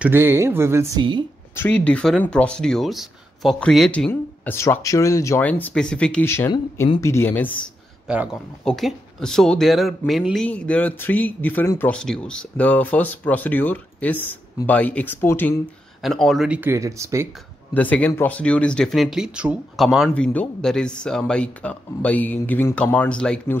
Today we will see three different procedures for creating a structural joint specification in PDMS Paragon. Okay, so there are mainly there are three different procedures. The first procedure is by exporting an already created spec the second procedure is definitely through command window that is uh, by uh, by giving commands like new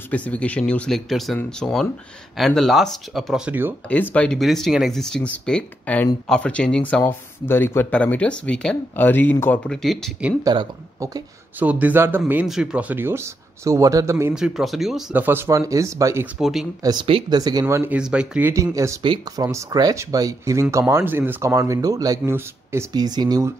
specification new selectors and so on and the last uh, procedure is by delisting an existing spec and after changing some of the required parameters we can uh, reincorporate it in paragon okay so these are the main three procedures so what are the main three procedures? The first one is by exporting a spec. The second one is by creating a spec from scratch by giving commands in this command window like new SPC, new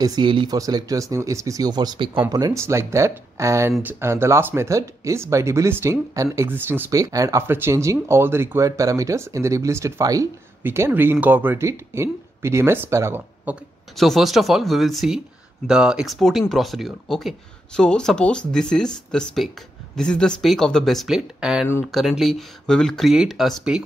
SELE for selectors, new SPCO for spec components like that. And uh, the last method is by delisting an existing spec and after changing all the required parameters in the delisted file, we can reincorporate it in PDMS Paragon. Okay. So first of all, we will see the exporting procedure. Okay. So suppose this is the spec. This is the spec of the base plate and currently we will create a spec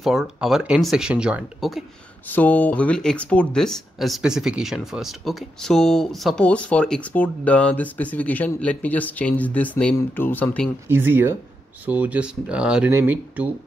for our end section joint. Okay. So we will export this as specification first. Okay. So suppose for export uh, this specification, let me just change this name to something easier. So just uh, rename it to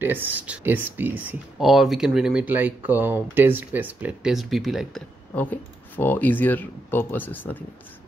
test SPC or we can rename it like uh, test base plate, test BP like that. Okay. For easier purposes, nothing else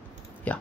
Yeah.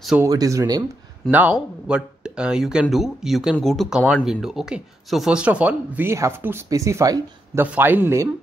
so it is renamed now what uh, you can do you can go to command window okay so first of all we have to specify the file name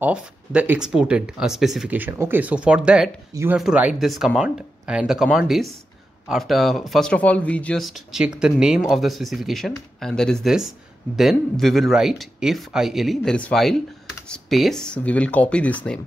of the exported uh, specification. Okay so for that you have to write this command and the command is after first of all we just check the name of the specification and that is this. Then we will write if ile there is file space we will copy this name.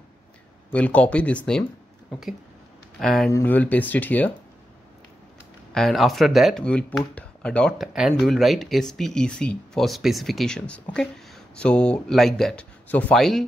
We will copy this name okay and we will paste it here. And after that we will put a dot and we will write spec for specifications okay? So like that. So file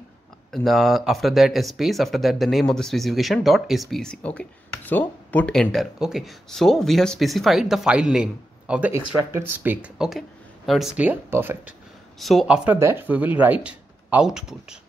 uh, after that a space after that the name of the specification dot spec okay? So put enter okay? So we have specified the file name of the extracted spec okay? Now it's clear? Perfect. So after that we will write output.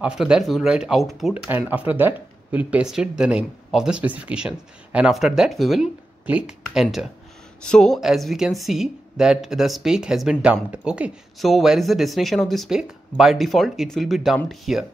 After that we will write output and after that we'll paste it the name of the specifications. And after that we will click enter. So as we can see that the spec has been dumped okay? So where is the destination of the spec? By default it will be dumped here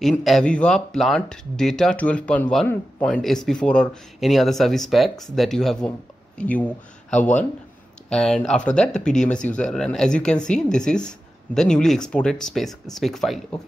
in AVEVA plant data 12.1.sp4 or any other service packs that you have you have won. And after that the pdms user. And as you can see this is the newly exported spec spec file. Okay.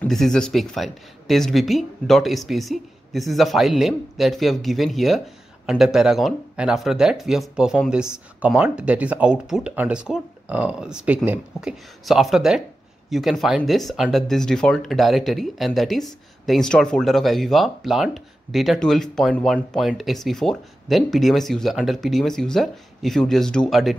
This is the spec file. testbp.spc this is the file name that we have given here under paragon. And after that we have performed this command that is output underscore uh, spec name. Okay. So after that you can find this under this default directory and that is the install folder of AVEVA plant data 12.1.sp4 then pdms user. Under pdms user if you just do edit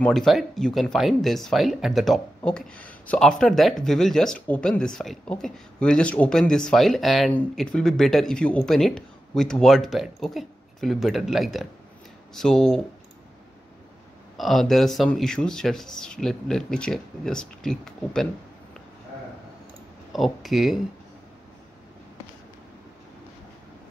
modified you can find this file at the top okay? So after that we will just open this file okay? We will just open this file and it will be better if you open it with wordpad okay? It will be better like that. So uh, there are some issues just let, let me check. Just click open okay.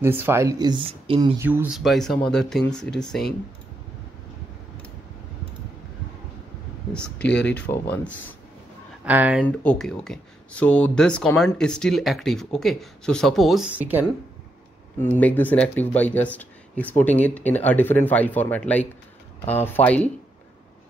This file is in use by some other things it is saying. Let's clear it for once. And okay okay. So this command is still active okay. So suppose we can make this inactive by just exporting it in a different file format like uh, file.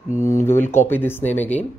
Mm, we will copy this name again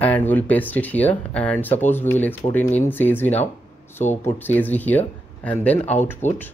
and we'll paste it here. And suppose we will export it in CSV now. So put CSV here and then output.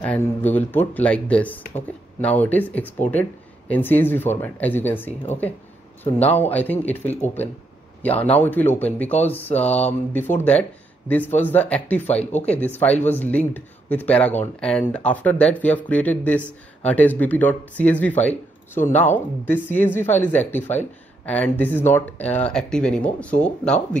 And we will put like this. Okay. Now it is exported in CSV format as you can see. Okay. So now I think it will open. Yeah now it will open because um, before that this was the active file. Okay. This file was linked with paragon. And after that we have created this uh, testbp.csv file. So now this csv file is active file and this is not uh, active anymore. So now we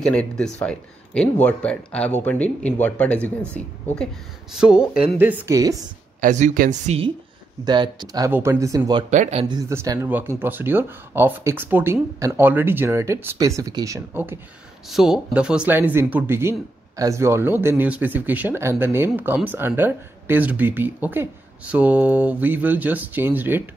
can edit this file in wordpad. I have opened in in wordpad as you can see. Okay. So in this case as you can see that I have opened this in WordPad and this is the standard working procedure of exporting an already generated specification. Okay. So the first line is input begin as we all know the new specification and the name comes under test bp okay. So we will just change it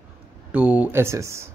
to ss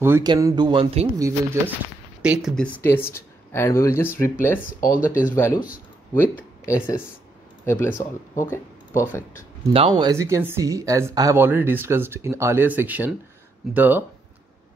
we can do one thing. We will just take this test and we will just replace all the test values with ss replace all. Okay? Perfect. Now as you can see as i have already discussed in earlier section the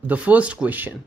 the first question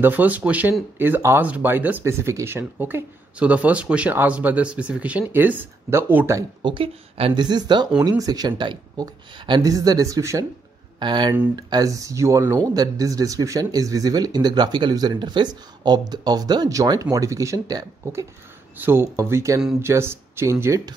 the first question is asked by the specification. Okay? So the first question asked by the specification is the o type. Okay? And this is the owning section type. Okay? And this is the description and as you all know that this description is visible in the graphical user interface of the, of the joint modification tab okay? So we can just change it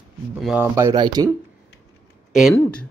uh, by writing end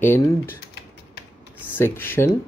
end section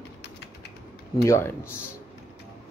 joints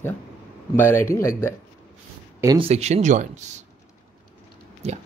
yeah? By writing like that. End section joints yeah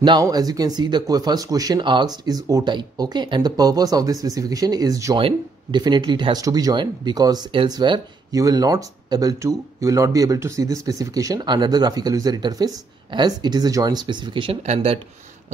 now as you can see the first question asked is o type okay? And the purpose of this specification is join. Definitely it has to be joined because elsewhere you will not able to you will not be able to see this specification under the graphical user interface as it is a joint specification and that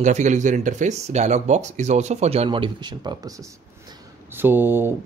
graphical user interface dialog box is also for joint modification purposes. So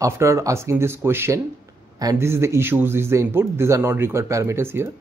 after asking this question and this is the issues this is the input these are not required parameters here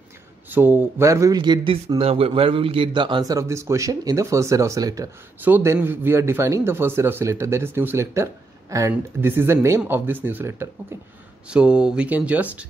so where we will get this where we will get the answer of this question? In the first set of selector. So then we are defining the first set of selector. That is new selector. And this is the name of this new selector. Okay. So we can just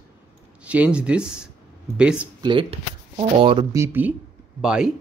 change this base plate or bp by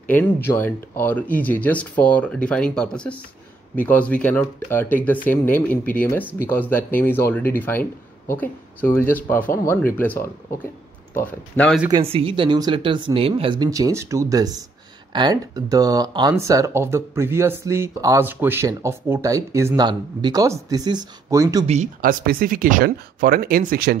end joint or ej just for defining purposes. Because we cannot uh, take the same name in PDMS because that name is already defined. Okay. So we will just perform one replace all. Okay perfect. Now as you can see the new selector's name has been changed to this. And the answer of the previously asked question of O type is none because this is going to be a specification for an end section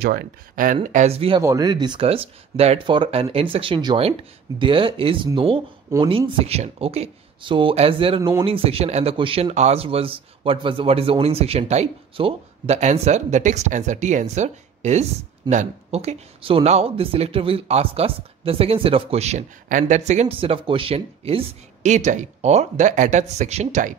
joint. And as we have already discussed that for an end section joint there is no owning section okay? So as there are no owning section and the question asked was what was what is the owning section type. So the answer, the text answer, T answer is none. Okay. So now the selector will ask us the second set of question and that second set of question is A type or the attached section type.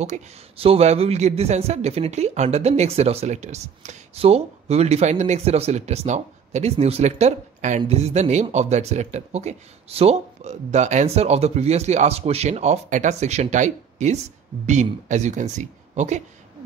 Okay. So where we will get this answer definitely under the next set of selectors. So we will define the next set of selectors now that is new selector and this is the name of that selector okay so the answer of the previously asked question of attached section type is beam as you can see okay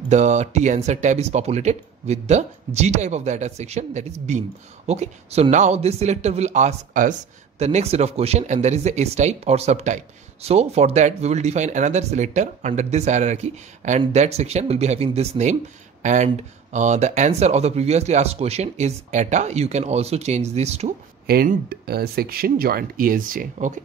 the t answer tab is populated with the g type of attached section that is beam. Okay? So now this selector will ask us the next set of question and that is the s type or subtype so for that we will define another selector under this hierarchy and that section will be having this name. And uh, the answer of the previously asked question is eta. You can also change this to end uh, section joint esj okay?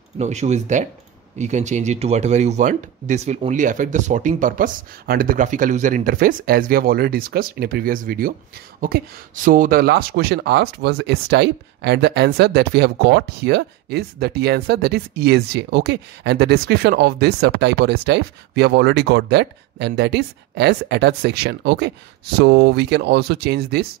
No issue is that you can change it to whatever you want. This will only affect the sorting purpose under the graphical user interface as we have already discussed in a previous video. Okay so the last question asked was s type and the answer that we have got here is the t answer that is esj okay and the description of this subtype or s type we have already got that and that is as attached section. Okay so we can also change this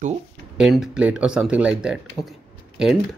to end plate or something like that. Okay end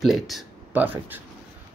plate. Perfect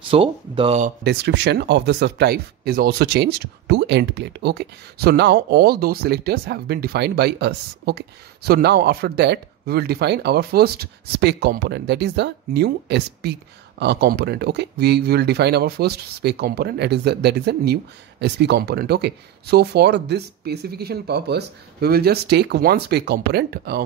so the description of the subtype is also changed to end plate. Okay. So now all those selectors have been defined by us. Okay. So now after that, we will define our first spec component that is the new SP uh, component okay? We, we will define our first spec component. That is the, that is a new sp component okay? So for this specification purpose we will just take one spec component uh,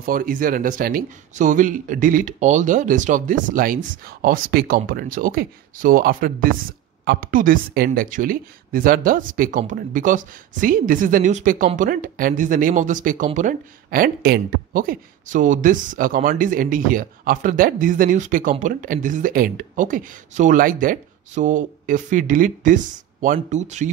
for easier understanding. So we will delete all the rest of these lines of spec components okay? So after this up to this end actually these are the spec component. Because see this is the new spec component and this is the name of the spec component and end. Okay. So this uh, command is ending here. After that this is the new spec component and this is the end. Okay. So like that. So if we delete this one two three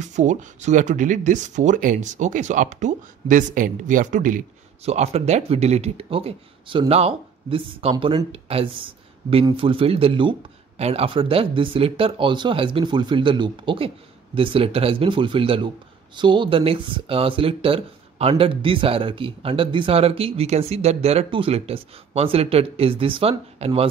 four so we have to delete this four ends. Okay. So up to this end we have to delete. So after that we delete it. Okay. So now this component has been fulfilled the loop and after that this selector also has been fulfilled the loop. Okay. This selector has been fulfilled the loop. So the next uh, selector under this hierarchy under this hierarchy we can see that there are two selectors. One selector is this one and one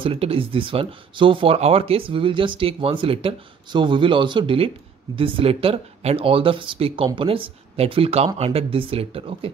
selector is this one. So for our case we will just take one selector. So we will also delete this selector and all the spec components that will come under this selector. Okay.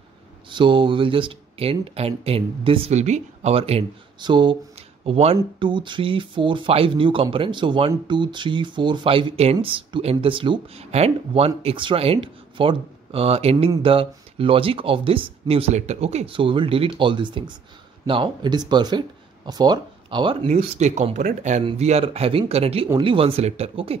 So we will just end and end. This will be our end. So one two three four five new components. So one two three four five ends to end this loop and one extra end for uh, ending the logic of this new selector. Okay so we will delete all these things. Now it is perfect for our new spec component and we are having currently only one selector. Okay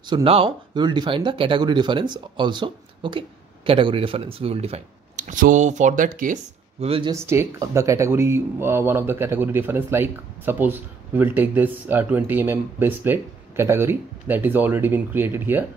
so now we will define the category reference also. Okay category reference we will define. So for that case we will just take the category uh, one of the category reference like suppose we will take this uh, 20 mm base plate category that is already been created here.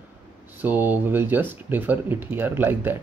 So we will just refer it here like that.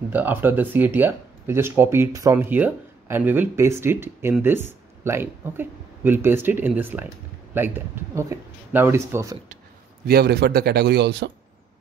The after the CATR we just copy it from here and we will paste it in this line okay? We'll paste it in this line like that okay? Now it is perfect. We have referred the category also?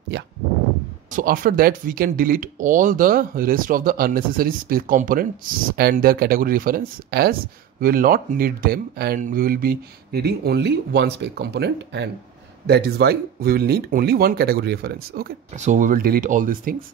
Yeah so after that we can delete all the rest of the unnecessary components and their category reference as we will not need them and we will be needing only one spec component and that is why we will need only one category reference. Okay. So we will delete all these things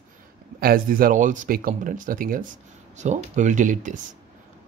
as these are all spec components nothing else. So we will delete this.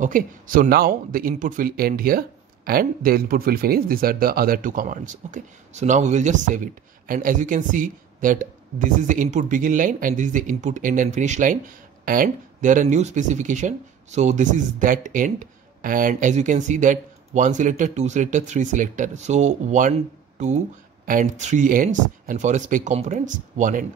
Okay. So now the input will end here and the input will finish. These are the other two commands. Okay. So now we will just save it. And as you can see that this is the input begin line and this is the input end and finish line and there are new specification. So this is that end and as you can see that one selector two selector three selector. So one two and three ends and for a spec components one end.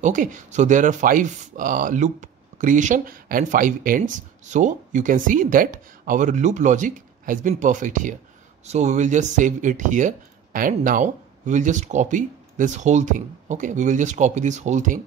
Okay. So there are five uh, loop creation and five ends. So you can see that our loop logic has been perfect here. So we will just save it here and now we will just copy this whole thing. Okay we will just copy this whole thing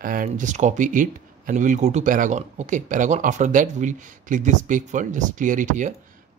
and just copy it and we will go to paragon. Okay paragon after that we will click this spec file just clear it here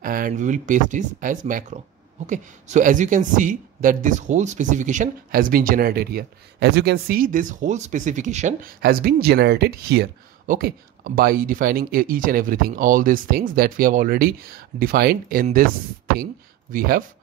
and we will paste this as macro. Okay so as you can see that this whole specification has been generated here. As you can see this whole specification has been generated here. Okay by defining each and everything all these things that we have already defined in this thing we have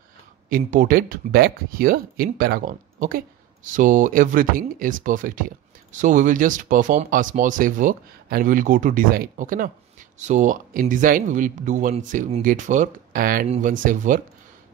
imported back here in paragon. Okay? So everything is perfect here. So we will just perform a small save work and we will go to design. Okay now? So in design we will do one save get work and one save work.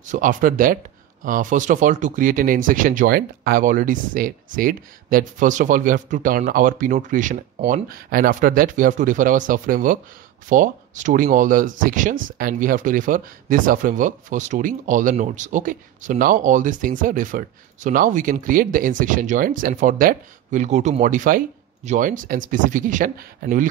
So after that uh, first of all to create an intersection joint i have already say, said that first of all we have to turn our pnode creation on and after that we have to refer our sub framework for storing all the sections and we have to refer this sub framework for storing all the nodes. Okay so now all these things are referred. So now we can create the intersection joints and for that we'll go to modify joints and specification and we will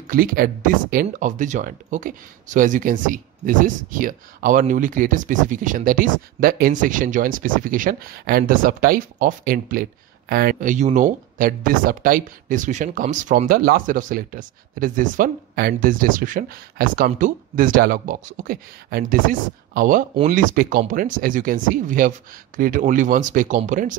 click at this end of the joint okay? So as you can see this is here our newly created specification. That is the end section joint specification and the subtype of end plate and uh, you know that this subtype description comes from the last set of selectors. That is this one and this description has come to this dialog box. Okay. And this is our only spec components. As you can see we have created only one spec components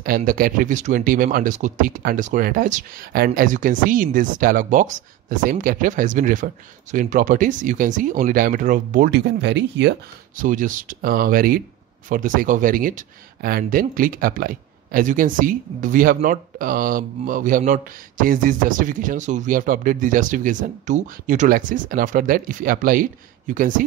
and the catref is 20 mm underscore thick underscore attached. And as you can see in this dialog box the same catref has been referred. So in properties you can see only diameter of bolt you can vary here. So just uh, vary it for the sake of varying it and then click apply as you can see we have not uh, we have not changed this justification so we have to update the justification to neutral axis and after that if you apply it you can see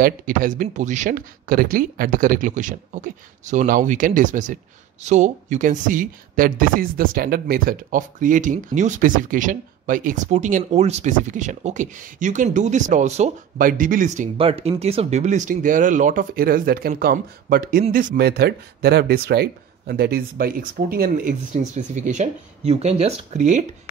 that it has been positioned correctly at the correct location okay? So now we can dismiss it. So you can see that this is the standard method of creating new specification by exporting an old specification okay? You can do this also by delisting but in case of delisting there are a lot of errors that can come but in this method that i have described and that is by exporting an existing specification you can just create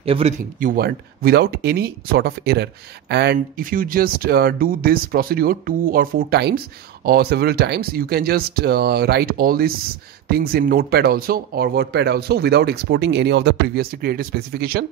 everything you want without any sort of error. And if you just uh, do this procedure two or four times or several times you can just uh, write all these things in notepad also or wordpad also without exporting any of the previously created specification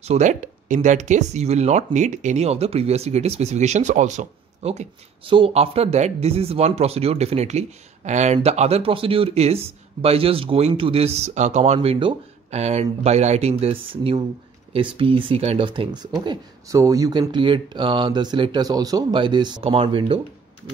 so that in that case you will not need any of the previously created specifications also okay. So after that this is one procedure definitely. And the other procedure is by just going to this uh, command window and by writing this new spec kind of things. Okay. So you can create uh, the selectors also by this command window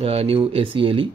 uh, new acle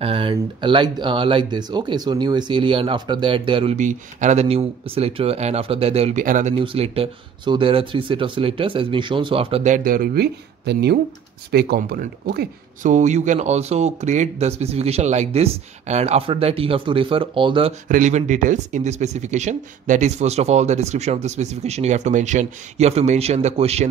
and like uh, like this. Okay. So new ACLE and after that there will be another new selector and after that there will be another new selector. So there are three set of selectors as been shown. So after that there will be the new spec component okay so you can also create the specification like this and after that you have to refer all the relevant details in the specification that is first of all the description of the specification you have to mention you have to mention the question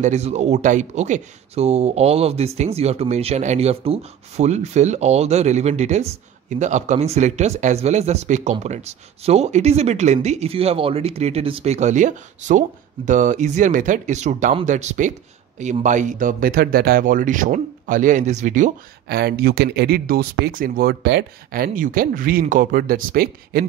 that is o type okay so all of these things you have to mention and you have to fulfill all the relevant details in the upcoming selectors as well as the spec components. So it is a bit lengthy if you have already created a spec earlier. So the easier method is to dump that spec Um, by the method that I have already shown earlier in this video. And you can edit those specs in WordPad and you can reincorporate that spec in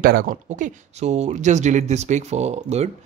Paragon. Okay, so just delete this spec for good.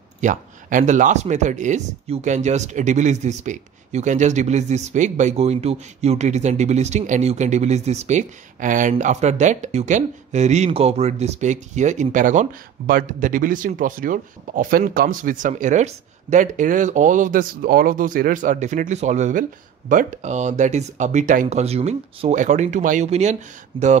Yeah, and the last method is you can just delete this spec. You can just delist this spec by going to utilities and delisting and you can delist this spec. And after that you can reincorporate this spec here in paragon. But the delisting procedure often comes with some errors that errors all of this all of those errors are definitely solvable but uh, that is a bit time consuming. So according to my opinion the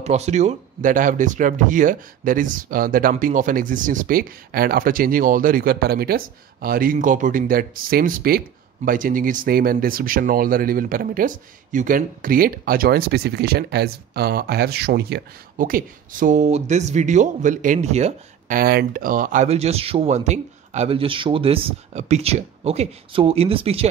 procedure that i have described here that is uh, the dumping of an existing spec and after changing all the required parameters uh, reincorporating that same spec by changing its name and description and all the relevant parameters you can create a joint specification as uh, i have shown here. Okay so this video will end here and uh, i will just show one thing i will just show this uh, picture. Okay? So in this picture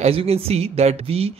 as you can see that we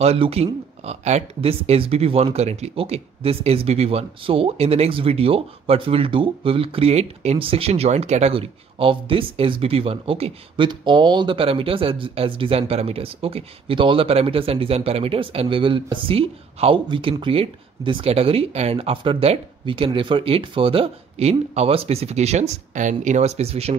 are looking uh, at this SBP1 currently. Okay this SBP1 so in the next video what we will do we will create intersection joint category of this SBP1 okay with all the parameters as, as design parameters. Okay with all the parameters and design parameters and we will see how we can create this category and after that we can refer it further in our specifications and in our specification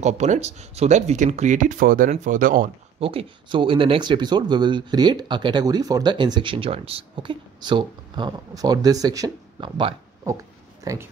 components so that we can create it further and further on okay so in the next episode we will create a category for the end section joints. Okay so uh, for this section now bye. Okay thank you